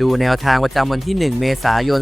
ดูแนวทางประจำวันที่ 1 เมษายน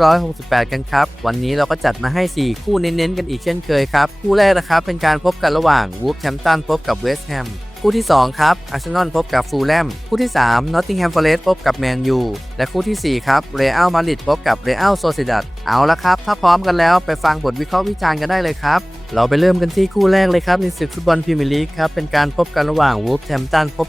2568 กันครับ วันนี้เราก็จัดมาให้ 4 คู่เน้นๆ กันอีกเช่นเคยครับ คู่แรกนะครับเป็นการพบกันระหว่างวูฟแฮมตันพบกับเวสต์แฮมคู่ที่ 2 ครับอาร์เซนอลพบกับฟูลแลม คู่ที่ 3 นอตติงแฮมฟอเรสต์พบกับแมนยู และคู่ทีสี่ 4 ครับ เรอัลมาดริดพบกับเรอัลโซซิดัดเอาละครับ ถ้าพร้อมกันแล้วไปฟังบทวิเคราะห์วิจารณ์กันได้เลยครับ เราไปเริ่มกันที่คู่แรกเลยครับในศึกฟุตบอลพรีเมียร์ลีกครับ เป็นการพบกันระหว่างวูฟแฮมตันพบ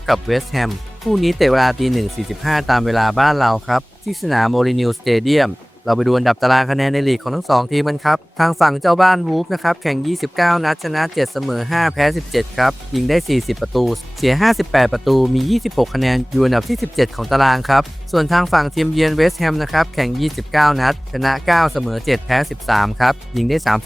กับเวสต์แฮม คู่นี้เตะเวลาตี1.45ตามเวลาบ้านเราครับ ที่สนามโมลินิวสเตเดียมเราไปดูอันดับตารางคะแนนในลีกของทั้ง 2 ทีมกันครับ ทางฝั่งเจ้าบ้านวูฟนะครับ แข่ง 29 นัดชนะ 7 เสมอ 5 แพ้ 17 ครับ ยิงได้ 40 ประตู เสีย 58 ประตู มี 26 คะแนน อยู่อันดับที่ 17 ของตารางครับ ส่วนทางฝั่งทีมเยือนเวสต์แฮมนะครับ แข่ง 29 นัด ชนะ 9 เสมอ 7 แพ้ 13 ครับ ยิงได้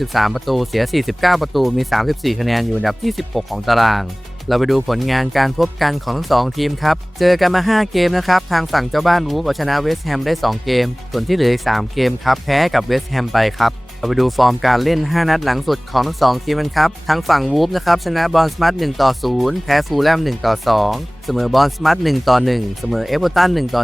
33 ประตู เสีย 49 ประตู มี 34 คะแนน อยู่อันดับที่ 16 ของตาราง เราไปดูผลงานการพบกันของทั้งสองทีมครับ เจอกันมา 5 เกมนะครับ ทางฝั่งเจ้าบ้านวูฟเอาชนะเวสต์แฮมได้ 2 เกม ส่วนที่เหลืออีก 3 เกมครับ แพ้กับเวสต์แฮมไปครับเราไปดูฟอร์มการเล่น 5 นัดหลังสุดของทั้ง 2 ทีมกันครับ ทางฝั่งวูฟนะครับชนะบอลสมัต1ต่อ0แพ้ฟูลแลม1ต่อ2เสมอบอลสมัต1ต่อ1เสมอเอเวอร์ตัน1ต่อ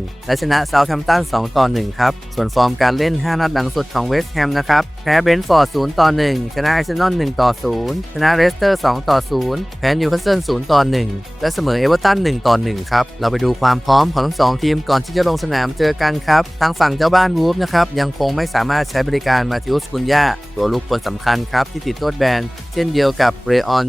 1และชนะเซาท์แฮมป์ตัน2ต่อ1ครับ ส่วนฟอร์มการเล่น 5 นัดหลังสุดของเวสต์แฮมนะครับ แพ้เบนฟอร์ด0ต่อ1ชนะไอเซนอล1ต่อ0ชนะเรสเตอร์2ต่อ0แพ้นิวคาสเซิล0ต่อ1และเสมอเอเวอร์ตัน1ต่อ1ครับ เราไปดูความพร้อมของทั้ง2ทีมก่อนที่จะลงสนามเจอกันครับ ทางฝั่งเจ้าบ้านวูฟนะครับยังคงไม่สามารถใช้บริการมาติอุสกุนยาตัวลูกคนสำคัญครับที่ติดโทษแบน เช่นเดียวกับเรออน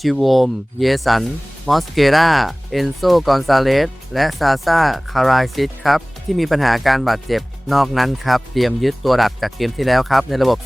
ชิโวมเยสัน มอสเกราเอนโซ กอนซาเลส และซาซาคารายซิสครับ ที่มีปัญหาการบาดเจ็บนอกนั้นครับ เตรียมยึดตัวดับจากเกมที่แล้วครับ ในระบบ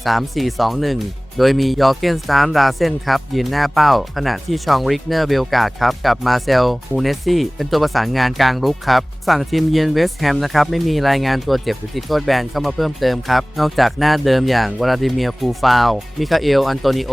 3-4-2-1 โดยมียอร์เกนสตานราเซนครับ ยืนหน้าเป้า ขณะที่ชองริกเนอร์เบลกาดครับ กับมาเซลฮูเนสซี่เป็นตัวประสานงานกลางรุกครับ ฝั่งทีมเยือนเวสต์แฮมนะครับ ไม่มีรายงานตัวเจ็บหรือติดโทษแบนเข้ามาเพิ่มเติมครับ นอกจากหน้าเดิมอย่างวลาดิเมียร์คูฟาว มิคาเอล อันโตนิโอ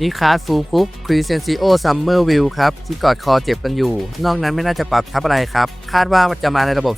นิคาสฟูคุกครีเซนซิโอซัมเมอร์วิลครับที่กอดคอเจ็บกันอยู่ นอกนั้นไม่น่าจะปรับทับอะไรครับคาดว่าจะมาในระบบ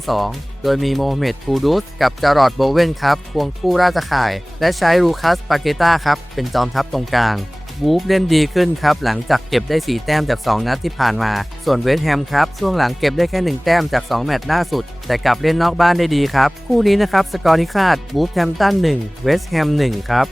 3-5-2โดยมีโมฮัมเหม็ดคูดุสกับจารอดโบเวนครับควงคู่ราชข่าย และใช้ลูคัสปาเกต้าครับเป็นจอมทัพตรงกลางวูฟเล่นดีขึ้นครับ หลังจากเก็บได้ 4 แต้มจาก 2 นัดที่ผ่านมา ส่วนเวสต์แฮมครับ ช่วงหลังเก็บได้แค่ 1 แต้มจาก 2 แมตช์ล่าสุด แต่กลับเล่นนอกบ้านได้ดีครับ คู่นี้นะครับ สกอร์ที่คาดวูฟแฮมตัน1เวสต์แฮม1ครับ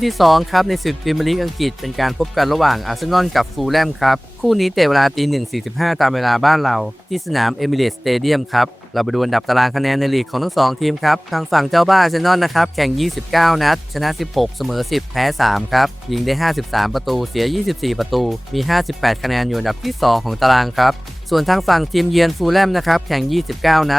ที่ 2 ครับ ในศึกพรีเมียร์ลีกอังกฤษเป็นการพบกันระหว่างอาร์เซนอลกับฟูลแลมครับ คู่นี้เตะเวลาตี1.45 ตามเวลาบ้านเรา ที่สนามเอมิเรตสเตเดียมครับ เราไปดูอันดับตารางคะแนนในลีกของทั้ง 2 ทีมครับ ทางฝั่งเจ้าบ้านเซนอนนะครับ แข่ง 29 นัด ชนะ 16 เสมอ 10 แพ้ 3 ครับ ยิงได้ 53 ประตู เสีย 24 ประตู มี 58 คะแนนอยู่อันดับที่ 2 ของตารางครับ ส่วนทางฝั่งทีมเยือนฟูลแลมนะครับแข่ง 29 นั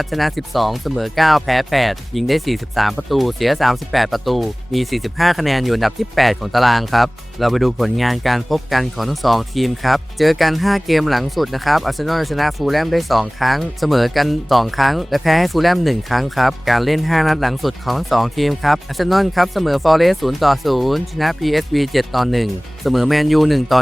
ดชนะ 12 เสมอ 9 แพ้ 8 ยิงได้ 43 ประตู เสีย 38 ประตู มี 45 คะแนนอยู่อันดับที่ 8 ของตารางครับ เราไปดูผลงานการพบกันของทั้ง 2 ทีมครับ เจอกัน 5 เกมหลังสุดนะครับอาร์เซนอลชนะฟูลแลมได้ 2 ครั้ง เสมอกัน 2 ครั้ง และแพ้ให้ฟูลแลม 1 ครั้งครับ การเล่น 5 นัดหลังสุดของทั้ง 2 ทีมครับอาร์เซนอลครับเสมอฟอร์เรส0ต่อ 0 ชนะ PSV 7 ต่อ 1 เสมอแมนยู 1 ต่อ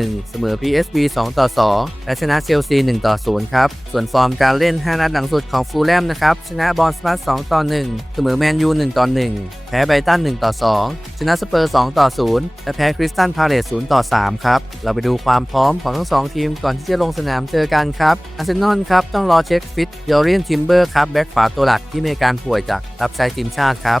1 เสมอ PSV 2 ต่อ 2 และชนะเชลซี 1 ต่อ0 ครับ ส่วนฟอร์มการเล่น 5 นัดหลังสุดของฟูลแลมนะครับ ชนะบอลสมาร์ท2ต่อ 1 เสมอแมนยู 1 ต่อ 1 แพ้ไบรตัน 1 ต่อ 2 ชนะสเปอร์ 2 ต่อ 0 และแพ้คริสตันพาเลส 0 ต่อ 3 ครับ เราไปดูความพร้อมของทั้ง 2 ทีมก่อนที่จะลงสนามเจอกันครับ อาร์เซนอลครับ ต้องรอเช็คฟิตยอรินทิมเบอร์ครับ แบ็กขวาตัวหลักที่มีการป่วยจากรับใช้ทีมชาติครับ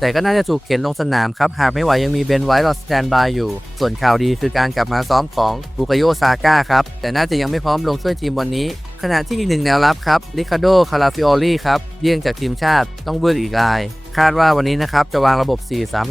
แต่ก็น่าจะถูกเข็นลงสนามครับ หากไม่ไหวยังมีเบนไวท์รอสแตนบายอยู่ ส่วนข่าวดีคือการกลับมาซ้อมของบุกโยซาก้าครับ แต่น่าจะยังไม่พร้อมลงช่วยทีมวันนี้ ขณะที่อีกหนึ่งแนวรับครับริคาโดคาราฟิโอลี่ครับเยี่ยงจากทีมชาติต้องเบิร์อีกราย คาดว่าวันนี้นะครับจะวางระบบ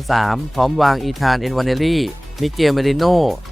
4-3-3 พร้อมวางอีธานเอ็นวานเนลี่มิเกลเมริโน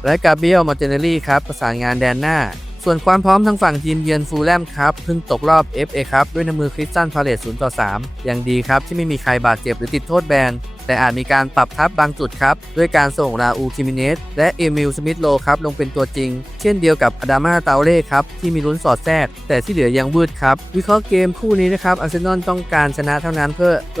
และกาเบรียลมาเจเนลี่ครับประสานงานแดนหน้า ส่วนความพร้อมทางฝั่งทีมเยือนฟูลแลมครับเพิ่งตกรอบ FA ครับด้วยน้ำมือคริสตันพาเลต0-3 อย่างดีครับที่ไม่มีใครบาดเจ็บหรือติดโทษแบน แต่อาจมีการปรับทับบางจุดครับ ด้วยการส่งราอูคิมิเนสและเอมิลสมิธโลครับลงเป็นตัวจริง เช่นเดียวกับอดามาเตาเล่ครับที่มีลุ้นสอดแทรก แต่ที่เหลือยังวืดครับ วิเคราะห์เกมคู่นี้นะครับอาร์เซนอลต้องการชนะเท่านั้นเพื่อไ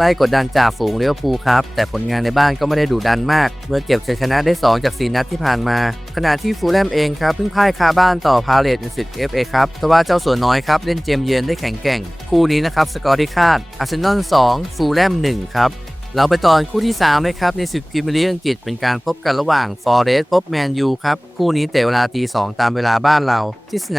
ล่กดดันจ่าฝูงเลี้ยวภูลครับแต่ผลงานในบ้านก็ไม่ได้ดุดันมาก เมื่อเก็บชัยชนะได้ 2 จาก 4 นัดที่ผ่านมา ขณะที่ฟูลแลมเองครับเพิ่งพ่ายคาบ้านต่อพาเลตในศึก FA ครับแต่ว่าเจ้าสัวน้อยครับเล่นเจมเยือนได้แข็งแกร่ง คู่นี้นะครับสกอร์ที่คาดอาร์เซนอล2ฟูลแลม1ครับ เราไปตอนคู่ที่ 3 เลยครับ ในศึกพรีเมียร์ลีกอังกฤษเป็นการพบกันระหว่างฟอร์เรสต์พบแมนยูครับ คู่นี้เตะเวลาตี 2 ตามเวลาบ้านเรา ที่สน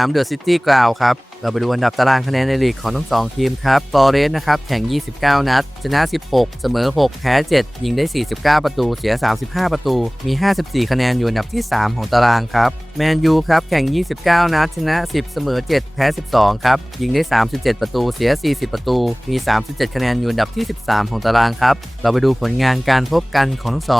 ามเดอะซิตี้กราวครับ เราไปดูอันดับตารางคะแนนในลีกของทั้ง 2 ทีมครับฟอร์เรสต์นะครับ แข่ง 29 นัด ชนะ 16 เสมอ 6 แพ้ 7 ยิงได้ 49 ประตู เสีย 35 ประตู มี 54 คะแนนอยู่อันดับที่ 3 ของตารางครับ แมนยูครับ แข่ง 29 นัด ชนะ 10 เสมอ 7 แพ้ 12 ครับ ยิงได้ 37 ประตู เสีย 40 ประตู มี 37 คะแนนอยู่อันดับที่ 13 ของตารางครับ เราไปดูผลงานการพบกันของทั้งสอ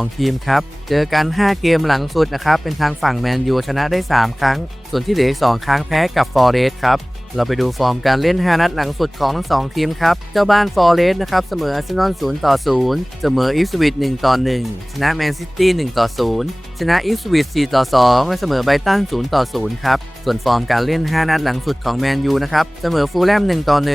งทีมครับ เจอกัน 5 เกมหลังสุดนะครับ เป็นทางฝั่งแมนยูชนะได้ 3 ครั้ง ส่วนที่เหลืออีก2ครั้งแพ้กับฟอร์เรสครับ เราไปดูฟอร์มการเล่น 5 นัดหลังสุดของทั้ง 2 ทีมครับ เจ้าบ้านฟอร์เรสต์นะครับ เสมออาร์เซนอล0ต่อ 0 เสมออิฟสวิต1ต่อ 1 ชนะแมนซิตี้1ต่อ 0 ชนะอิฟสวิต4ต่อ 2 และเสมอไบตัน0ต่อ 0 ครับ ส่วนฟอร์มการเล่น 5 นัดหลังสุดของแมนยูนะครับ เสมอฟูลแลม1ต่อ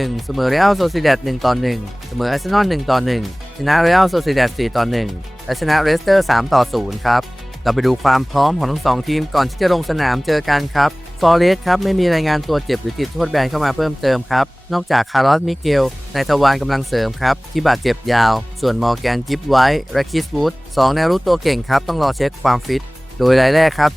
1 เสมอเรอัลโซซิเดต1ต่อ 1 เสมออาร์เซนอล1ต่อ 1 ชนะเรอัลโซซิเดต4ต่อ 1 และชนะเรสเตอร์3ต่อ 0 ครับเราไปดูความพร้อมของทั้งสองทีมก่อนที่จะลงสนามเจอกันครับ ฟอร์เรสครับไม่มีรายงานตัวเจ็บหรือติดโทษแบนเข้ามาเพิ่มเติมครับ นอกจากคาร์ลอสมิเกลนายทวารกำลังเสริมครับ ที่บาดเจ็บยาว ส่วนมอร์แกนกิฟไวท์และคิสวูดสองแนวรุกตัวเก่งครับ ต้องรอเช็คความฟิต โดยรายแรกครับ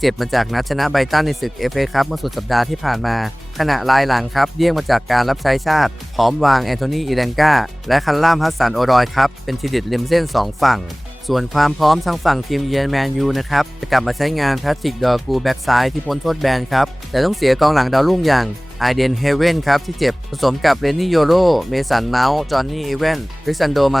เจ็บมาจากนัดชนะไบตันในศึก FA ครับเมื่อสุดสัปดาห์ที่ผ่านมา ขณะรายหลังครับเลี่ยงมาจากการรับใช้ชาติ พร้อมวางแอนโทนีอีแดงกาและคันล่ามฮัสสันโอรอยครับเป็นทีเด็ดริมเส้น 2 ฝั่ง ส่วนความพร้อมทางฝั่งทีมเยือนแมนยูนะครับ จะกลับมาใช้งานแพทริกดอร์กูแบ็กซ้ายที่พ้นโทษแบนครับ แต่ต้องเสียกองหลังดาวรุ่งอย่างไอเดนเฮเว่นครับที่เจ็บผสมกับเรนนี่โยโร เมสันเมาจอห์นนี่อีเวนริซันโด มา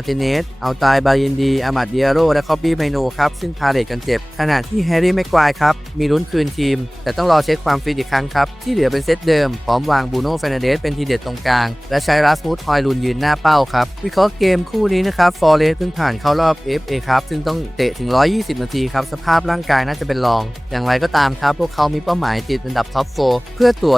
ร์ติเนสเอาตายบายินดี อามัดเดียโร และคอบบี้ไมโนครับ ซึ่งพาเลตกันเจ็บ ขณะที่แฮร์รี่แม็กควายครับ มีลุ้นคืนทีม แต่ต้องรอเช็คความฟิตอีกครั้งครับ ที่เหลือเป็นเซตเดิม พร้อมวางบูโน่เฟรนเดสเป็นทีเด็ดตรงกลาง และใช้รัสมูดฮอยลุนยืนหน้าเป้าครับวิเคราะห์เกมคู่นี้นะครับฟอร์เรสเพิ่งผ่านเข้ารอบ FA ครับซึ่งต้องเตะถึง 120 นาทีครับสภาพร่างกายน่าจะเป็นรอง อย่างไรก็ตามครับพวกเขามีเป้าหมายติดอันดับท็อป4เพื่อตั๋ว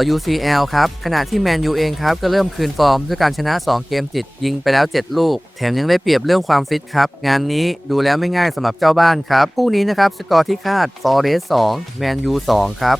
UCL ครับ ขณะที่แมนยูเองครับ ก็เริ่มคืนฟอร์มด้วยการชนะ 2 เกมติดยิงไปแล้ว 7 ลูก แถมยังได้เปรียบเรื่องความฟิตครับ งานนี้ดูแล้วไม่ง่ายสำหรับเจ้าบ้านครับ คู่นี้นะครับสกอร์ที่คาดฟอร์เรสสองแมนยู2ครับ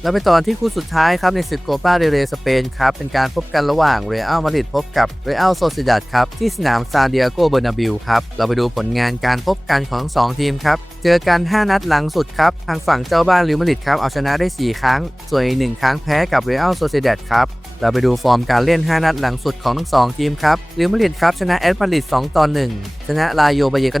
แล้วไปตอนที่คู่สุดท้ายครับในศึกโกปาเดเรสเปนครับ เป็นการพบกันระหว่างเรอัลมาดริดพบกับเรอัลโซซิดัดครับ ที่สนามซานดิเอโกเบอร์นาบิลครับ เราไปดูผลงานการพบกันของทั้งสองทีมครับ เจอกัน 5 นัดหลังสุดครับ ทางฝั่งเจ้าบ้านเรอัลมาดริดครับ เอาชนะได้ 4 ครั้ง ส่วนอีกหนึ่งครั้งแพ้กับเรอัลโซซิดัดครับเราไปดูฟอร์มการเล่น 5 นัดหลังสุดของทั้งสองทีมครับเรอัลมาดริดครับชนะแอตมาดริด2ต่อ1ชนะลาโยบาเยกา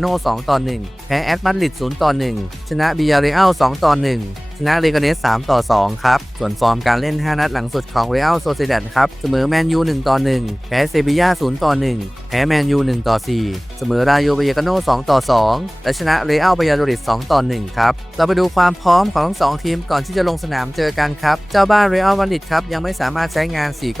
โน2ต่อ1แพ้แอตมาดริด0ต่อ1ชนะบิยาเรอัล2ต่อ1 นะเรกาเนส3ต่อ2ครับ ส่วนฟอร์มการเล่น 5 นัดหลังสุดของเรอัลโซเซดัดครับ เสมอแมนยู1ต่อ1แพ้เซบีย่า0ต่อ1แพ้แมนยู1ต่อ4เสมอราโยบเยกาโน2ต่อ2และชนะเรอัลบายาโดริด2ต่อ1ครับ เราไปดูความพร้อมของทั้งสองทีมก่อนที่จะลงสนามเจอกันครับ เจ้าบ้านเรอัลมาดริดครับยังไม่สามารถใช้งาน 4 ก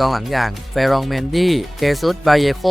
องหลังอย่างเฟรองเมนดี้เกซุสบาเยโค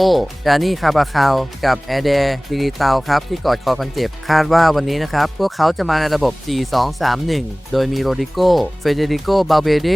ดานี่คาบาคาวกับแอเดดิริเตาครับที่กอดคอกันเจ็บคาดว่าวันนี้นะครับพวกเขาจะมาในระบบ 4-2-3-1 โดยยมีโรดิโก เฟเดริโก บาเบเด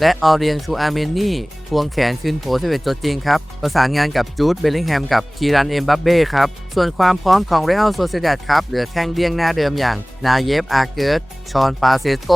และออเรียนชูอาเมนี่ควงแขนคืนโผ11ตัวจริงครับ ประสานงานกับจูด เบลลิงแฮมกับคีรัน เอ็มบับเบ้ครับ ส่วนความพร้อมของเรอัลโซเซดัดครับ เหลือแท่งเดี้ยงหน้าเดิมอย่าง นาเยฟ อาร์เกิร์ต ชอน ปาเซโก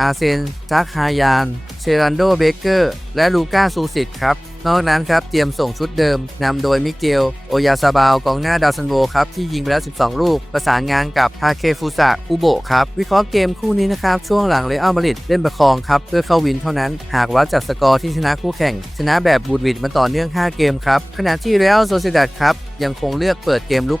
อาเซนซักฮายาน เชรันโด เบเกอร์ และลูก้าซูซิตครับ นอกนั้นครับเตรียมส่งชุดเดิมนำโดยมิเกล โอยาซาบาวกองหน้าดาวซันโวครับที่ยิงไปแล้ว 12 ลูก ประสานงานกับทาเคฟุสะอุโบะครับ วิเคราะห์เกมคู่นี้นะครับ ช่วงหลังเรอัลมาริดเล่นประคองครับเพื่อเข้าวินเท่านั้น หากวัดจากสกอร์ที่ชนะคู่แข่ง ชนะแบบบูดวิดมาต่อเนื่อง 5 เกมครับขณะที่เรอัลโซซิดัดครับ ยังคงเลือกเปิดเกมลุก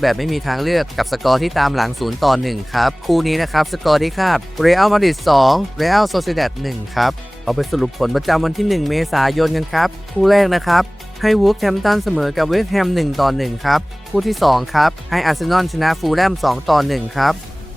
แบบไม่มีทางเลือกกับสกอร์ที่ตามหลัง 0 ต่อ 1 ครับ คู่นี้นะครับสกอร์ที่คาดเรอัลมาดริด2เรอัลโซซิดัด1ครับเอาไปสรุปผลประจำวันที่ 1 เมษายนกันครับ คู่แรกนะครับ ให้วูฟแฮมตันเสมอกับเวสต์แฮม1ต่อ1ครับ คู่ที่ 2 ครับ ให้อาร์เซนอลชนะฟูลแลม2ต่อ1ครับ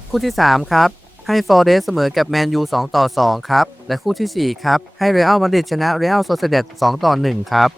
คู่ที่ 3 ครับ ให้ฟอร์เรสเสมอกับแมนยู2ต่อ2ครับ และคู่ทีสี่ 4 ครับ ให้เรอัลมาดริดชนะเรอัลโซเซเดต2ต่อ1ครับ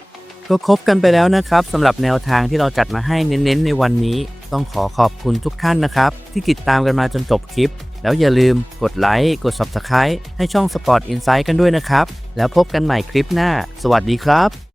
ก็ครบกันไปแล้วนะครับสำหรับแนวทางที่เราจัดมาให้เน้นๆ ในวันนี้ ต้องขอขอบคุณทุกท่านนะครับ ที่ติดตามกันมาจนจบคลิป แล้วอย่าลืมกดไลค์กด Subscribe ให้ช่อง Sport Insight กันด้วยนะครับ แล้วพบกันใหม่คลิปหน้า สวัสดีครับ